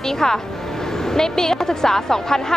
สดีค่ะ ในปีการศึกษา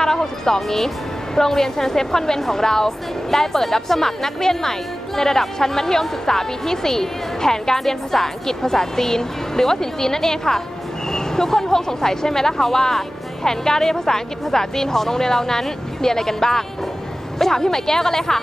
2562 นี้ โรงเรียนเชนเซฟคอนเวนต์ของเรา ได้เปิดรับสมัครนักเรียนใหม่ ในระดับชั้นมัธยมศึกษาปีที่ 4 แผนการเรียนภาษาอังกฤษภาษาจีน หรือว่าสินจีนนั่นเองค่ะ ทุกคนคงสงสัยใช่ไหมล่ะคะว่า แผนการเรียนภาษาอังกฤษภาษาจีนของโรงเรียนเรานั้นเรียนอะไรกันบ้าง ไปถามพี่ใหม่แก้วกันเลยค่ะ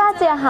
大家好，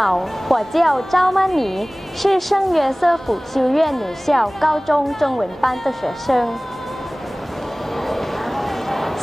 我叫赵曼妮，是圣约瑟府修院女校高中中文班的学生。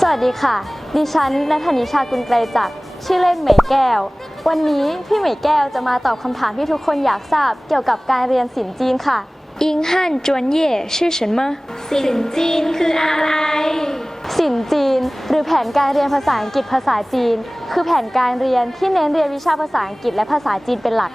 สวัสดีค่ะ ดิฉันณัทนิชากุลไกลจักรชื่อเล่นเหมยแก้ว วันนี้พี่เหมยแก้วจะมาตอบคำถามที่ทุกคนอยากทราบเกี่ยวกับการเรียนศิลป์จีนค่ะ อิงฮั่นจวนเย่ชื่อฉันมะศิลป์จีนคืออะไร ศิลป์จีน หรือแผนการเรียนภาษาอังกฤษภาษาจีน คือแผนการเรียนที่เน้นเรียนวิชาภาษาอังกฤษและภาษาจีนเป็นหลัก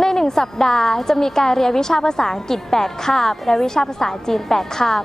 ในหนึ่งสัปดาห์จะมีการเรียนวิชาภาษาอังกฤษ 8 คาบ และวิชาภาษาจีน 8 คาบ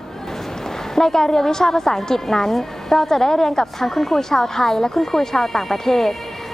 ในการเรียนวิชาภาษาอังกฤษนั้น เราจะได้เรียนกับทั้งคุณครูชาวไทย และคุณครูชาวต่างประเทศ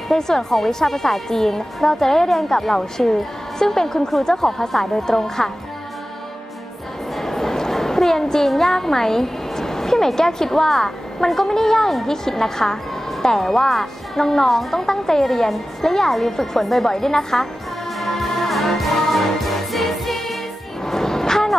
ในส่วนของวิชาภาษาจีน เราจะได้เรียนกับเหล่าชื่อ ซึ่งเป็นคุณครูเจ้าของภาษาโดยตรงค่ะ เรียนจีนยากไหม พี่ใหม่แก้วคิดว่ามันก็ไม่ได้ยากอย่างที่คิดนะคะ แต่ว่าน้องๆต้องตั้งใจเรียน และอย่าลืมฝึกฝนบ่อยๆด้วยนะคะ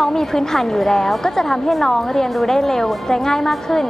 องมีพื้นฐานอยู่แล้ว ก็จะทำให้น้องเรียนรู้ได้เร็วและง่ายมากขึ้น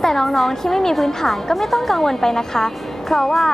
แต่น้องๆที่ไม่มีพื้นฐานก็ไม่ต้องกังวลไปนะคะ เพราะว่า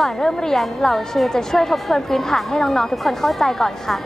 ก่อนเริ่มเรียนเหล่าชื่อจะช่วยทบทวนพื้นฐานให้น้องๆทุกคนเข้าใจก่อนค่ะ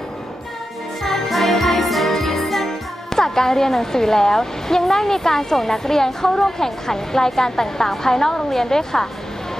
จากการเรียนหนังสือแล้ว ยังได้มีการส่งนักเรียนเข้าร่วมแข่งขันรายการต่างๆ ภายนอกโรงเรียนด้วยค่ะ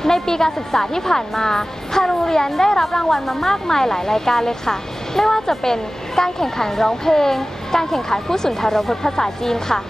ในปีการศึกษาที่ผ่านมาทางโรงเรียนได้รับรางวัลมามากมายหลายรายการเลยค่ะ ไม่ว่าจะเป็นการแข่งขันร้องเพลง การแข่งขันผู้สุนทรพจน์ภาษาจีนค่ะ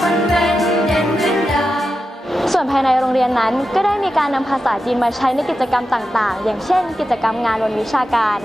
ส่วนเด่นเหมือนดาวส่วนภายในโรงเรียนนั้นก็ได้มีการนำภาษาจีนมาใช้ในกิจกรรมต่างๆ อย่างเช่น กิจกรรมงานวันวิชาการ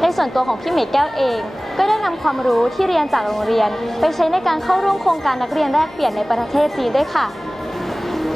ในส่วนตัวของพี่เหมยแก้วเอง ก็ได้นำความรู้ที่เรียนจากโรงเรียน ไปใช้ในการเข้าร่วมโครงการนักเรียนแลกเปลี่ยนในประเทศจีนด้วยค่ะ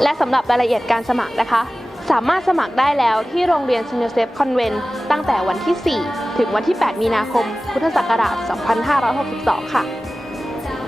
และสำหรับรายละเอียดการสมัครนะคะ สามารถสมัครได้แล้วที่โรงเรียนซินโยเซฟคอนเวนต์ตั้งแต่วันที่ 4 ถึงวันที่ 8 มีนาคม พุทธศักราช 2562 ค่ะ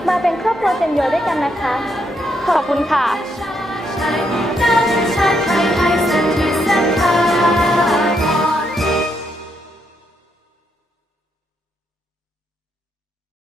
มาเป็นครอบครัวเซนโยด้วยกันนะคะ ขอบคุณค่ะชาติไทยให้